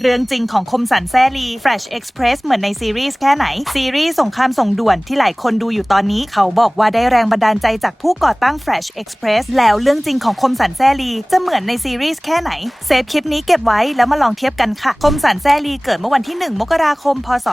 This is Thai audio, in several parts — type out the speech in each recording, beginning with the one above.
เรื่องจริงของคมสันแซลี Flash Express เหมือนในซีรีส์แค่ไหน ซีรีส์สงครามส่งด่วนที่หลายคนดูอยู่ตอนนี้ เขาบอกว่าได้แรงบันดาลใจจากผู้ก่อตั้ง Flash Express แล้วเรื่องจริงของคมสันแซลี จะเหมือนในซีรีส์แค่ไหน เซฟคลิปนี้เก็บไว้แล้วมาลองเทียบกันค่ะ คมสันแซลีเกิดเมื่อวันที่ 1 มกราคม พศ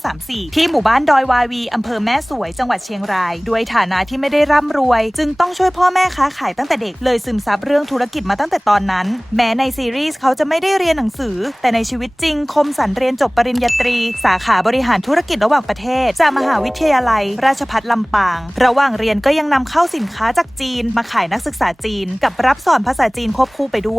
2534 ที่หมู่บ้านดอยวาวีอำเภอแม่สวยจังหวัดเชียงราย ด้วยฐานะที่ไม่ได้ร่ำรวย จึงต้องช่วยพ่อแม่ค้าขายตั้งแต่เด็กเลยซึมซับเรื่องธุรกิจมาตั้งแต่ตอนนั้น แม้ในซีรีส์เขาจะไม่ได้เรียนหนังสือแต่ในชีวิตจริง คมสันเรียนจบปริญญาตรี สาขาบริหารธุรกิจระหว่างประเทศ จากมหาวิทยาลัย ราชภัฏลำปาง ระหว่างเรียนก็ยังนำเข้าสินค้าจากจีน มาขายนักศึกษาจีน กับรับสอนภาษาจีนควบคู่ไปด้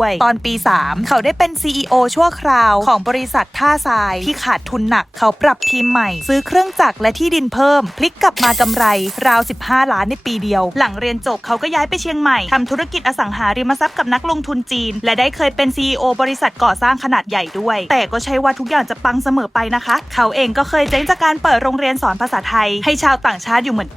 วย ตอนปี 3 เขาได้เป็น CEO ชั่วคราวของบริษัทท่าทรายที่ขาดทุนหนัก เขาปรับทีมใหม่ ซื้อเครื่องจักรและที่ดินเพิ่ม พลิกกลับมากำไร ราว 15 ล้านในปีเดียว หลังเรียนจบเขาก็ย้ายไปเชียงใหม่ทำธุรกิจอสังหาริมทรัพย์กับนักลงทุนจีน และได้เคยเป็น CEO บริษัทก่อสร้างขนาดใหญ่ด้วยแต่ก็ใช่ว่าทุกอย่างจะปังเสมอไปนะคะ เขาเองก็เคยเจ๊งจากการเปิดโรงเรียนสอนภาษาไทย ให้ชาวต่างชาติอยู่เหมือน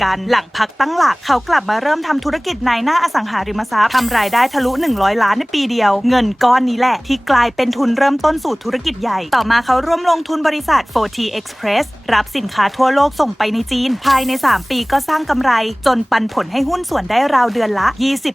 กัน หลังพักตั้งหลักเขากลับมาเริ่มทำธุรกิจในหน้าอสังหาริมทรัพย์ทำรายได้ทะลุ 100 ล้านในปีเดียว เงินก้อนนี้แหละ ที่กลายเป็นทุนเริ่มต้นสู่ธุรกิจใหญ่ ต่อมาเขาร่วมลงทุนบริษัท 4T Express รับสินค้าทั่วโลกส่งไปในจีน ภายใน 3 ปีก็สร้างกำไร จนปันผลให้หุ้นส่วนได้ราวเดือนละ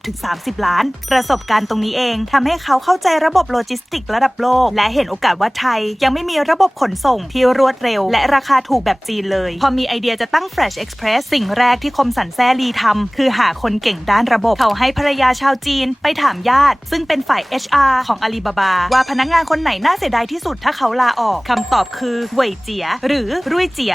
20-30 ล้าน ประสบการณ์ตรงนี้เองทำให้เขาเข้าใจระบบโลจิสติกระดับโลก และเห็นโอกาสว่าไทย ยังไม่มีระบบขนส่งที่รวดเร็ว และราคาถูกแบบจีนเลย พอมีไอเดียจะตั้ง Flash Express สิ่งแรกที่คมสันแซลีทำคือหาคนเก่งด้านระบบ เขาให้ภรรยาชาวจีนไปถามญาติ ซึ่งเป็นฝ่าย HR ของอาลีบาบา ว่าพนักงานคนไหนน่าเสียดายที่สุดถ้าเขาลาออกคำตอบคือเหวยเจีย หรือรุ่ยเจีย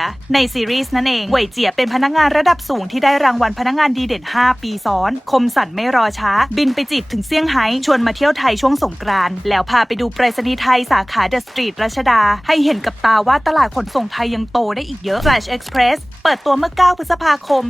ในซีรีส์นั่นเองเหวยเจียเป็นพนักงานระดับสูงที่ได้รางวัลพนักงานดีเด่น 5 ปีซ้อน คมสันไม่รอช้า บินไปจีบถึงเซี่ยงไฮ้ชวนมาเที่ยวไทยช่วงสงกรานต์แล้วพาไปดูไปรษณีย์ไทยสาขาเดอะสตรีทรัชดา ให้เห็นกับตาว่าตลาดขนส่งไทยยังโตได้อีกเยอะ Flash Express เปิดตัวเมื่อ 9 พฤษภาคม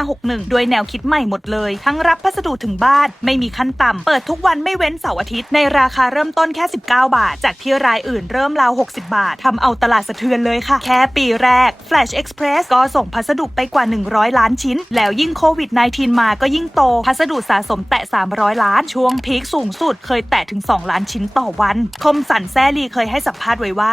2561 ด้วยแนวคิดใหม่หมดเลย ทั้งรับพัสดุถึงบ้าน ไม่มีขั้นต่ำ เปิดทุกวันไม่เว้นเสาร์อาทิตย์ ในราคาเริ่มต้นแค่ 19 บาท จากที่รายอื่นเริ่มราว 60 บาท ทำเอาตลาดสะเทือนเลยค่ะ แค่ปีแรก Flash Express ก็ส่งพัสดุไปกว่า 100 ล้านชิ้น แล้วยิ่งโควิด -19 มาก็ยิ่งโต พัสดุสะสมแตะ 300 ล้าน ช่วงพีคสูงสุดเคยแตะถึง 2 ล้านชิ้นต่อวัน คมสันแซลีเคยให้สัมภาษณ์ไว้ว่า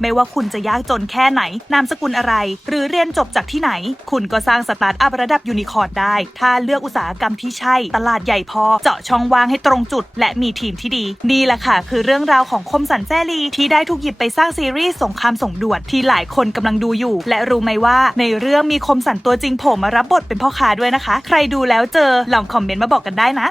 ไม่ว่าคุณจะยากจนแค่ไหน นามสกุลอะไร หรือเรียนจบจากที่ไหน คุณก็สร้างสตาร์ทอัพระดับยูนิคอร์นได้ ถ้าเลือกอุตสาหกรรมที่ใช่ ตลาดใหญ่พอ เจาะช่องว่างให้ตรงจุด และมีทีมที่ดี นี่แหละค่ะ คือเรื่องราวของคมสันแซลีที่ได้ถูกหยิบไปสร้างซีรีส์สงครามส่งด่วนที่หลายคนกำลังดูอยู่ และรู้ไหมว่า ในเรื่องมีคมสันตัวจริงโผล่มารับบทเป็นพ่อค้าด้วยนะคะ ใครดูแล้วเจอลองคอมเมนต์มาบอกกันได้นะ